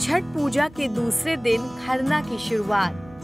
छठ पूजा के दूसरे दिन खरना की शुरुआत।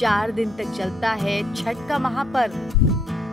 चार दिन तक चलता है छठ का महापर्व।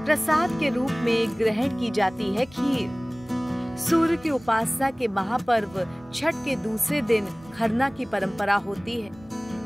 प्रसाद के रूप में ग्रहण की जाती है खीर। सूर्य की उपासना के महापर्व छठ के दूसरे दिन खरना की परंपरा होती है।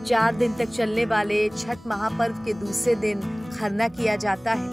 चार दिन तक चलने वाले छठ महापर्व के दूसरे दिन खरना किया जाता है।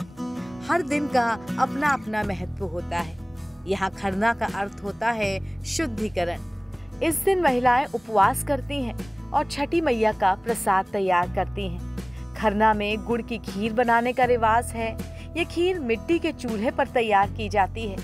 हर दिन का अपना अपना महत्व होता है। यहाँ खरना का अर्थ होता है शुद्धिकरण। इस दिन महिलाएँ उपवास करती हैं और छठी मैया का प्रसाद तैयार करती हैं। खरना में गुड़ की खीर बनाने का रिवाज है। ये खीर मिट्टी के चूल्हे पर तैयार की जाती है।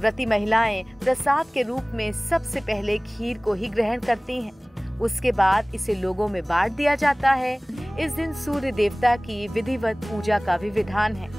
व्रती महिलाएँ प्रसाद के रूप में सबसे पहले खीर को ही ग्रहण करती हैं। उसके बाद इसे लोगों में बांट दिया जाता है। इस दिन सूर्य देवता की विधिवत पूजा का भी विधान है।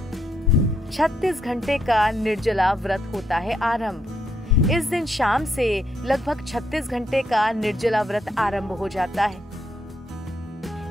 36 घंटे का निर्जला व्रत होता है आरंभ। इस दिन शाम से लगभग 36 घंटे का निर्जला व्रत आरंभ हो जाता है।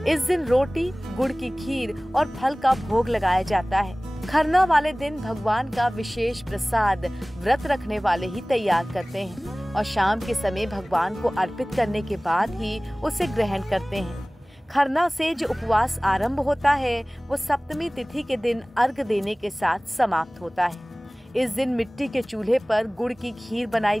इस दिन रोटी, गुड़ की खीर और फल का भोग लगाया जाता है। खरना वाले दिन भगवान का विशेष प्रसाद व्रत रखने वाले ही तैयार करते हैं और शाम के समय भगवान को अर्पित करने के बाद ही उसे ग्रहण करते हैं। खरना से जो उपवास आरंभ होता है, वो सप्तमी तिथि के दिन अर्घ देने के साथ समाप्त होता है। इस दिन मिट्टी के चूल्हे पर गुड़ की खीर बनाई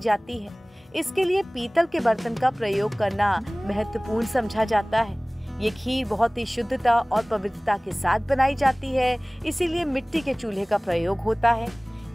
जाती है। इसके लिए पीतल के बर्तन का प्रयोग करना महत्वपूर्ण समझा जाता है। ये खीर बहुत ही शुद्धता और पवित्रता के साथ बनाई जाती है, इसीलिए मिट्टी के चूल्हे का प्रयोग होता है।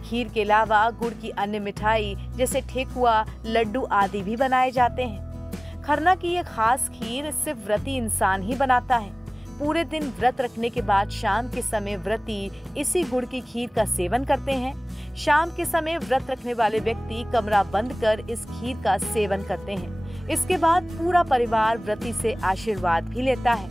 खीर के अलावा गुड़ की अन्य मिठाई, जैसे ठेकुआ, लड्डू आदि भी बनाए जाते हैं। खरना की ये खास खीर सिर्फ़ व्रती इंसान ही बनाता है। पूरे दिन व्रत रखने के बाद शाम के समय व्रती इसी गुड़ की खीर का सेवन करते हैं। शाम के समय व्रत रखने वाले व्यक्ति कमरा बंद कर इस खीर का सेवन करते हैं। इसके बाद पूरा परिवार व्रती से आशीर्वाद भी लेता है।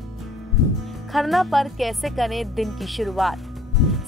खरना पर कैसे करें दिन की शुरुआत?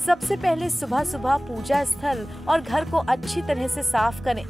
सबसे पहले सुबह सुबह पूजा स्थल और घर को अच्छी तरह से साफ़ करें।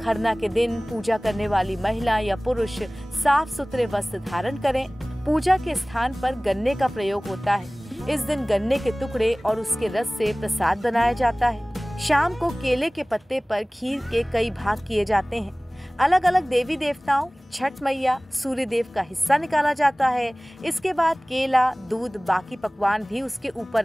खरना के दिन पूजा करने वाली महिला या पुरुष साफ़ सुथरे वस्त्र धारण करें। पूजा के स्थान पर गन्ने का प्रयोग होता है। इस दिन गन्ने के टुकड़े और उसके रस से प्रसाद बनाया जाता है। शाम को केले के पत्ते पर खीर के कई भाग किए जाते हैं। अलग अलग देवी देवताओं, छठ मैया, सूर्य देव का हिस्सा निकाला जाता है। इसके बाद केला, दूध, बाकी पकवान भी उसके ऊपर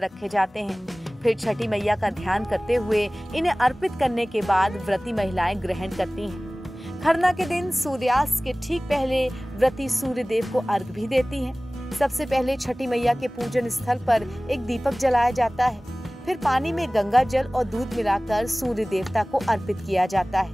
रखे जाते हैं। फिर छठी मैया का ध्यान करते हुए इन्हें अर्पित करने के बाद व्रती महिलाएँ ग्रहण करती हैं। खरना के दिन सूर्यास्त के ठीक पहले व्रती सूर्य देव को अर्घ भी देती हैं। सबसे पहले छठी मैया के पूजन स्थल पर एक दीपक जलाया जाता है। फिर पानी में गंगा जल और दूध मिलाकर सूर्य देवता को अर्पित किया जाता है।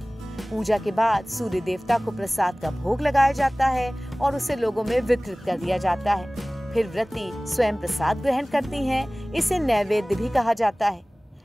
पूजा के बाद सूर्य देवता को प्रसाद का भोग लगाया जाता है और उसे लोगों में वितरित कर दिया जाता है। फिर व्रती स्वयं प्रसाद ग्रहण करती हैं। इसे नैवेद्य भी कहा जाता है।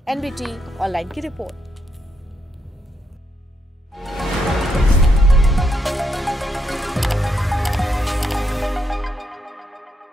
एनबीटी ऑनलाइन की रिपोर्ट।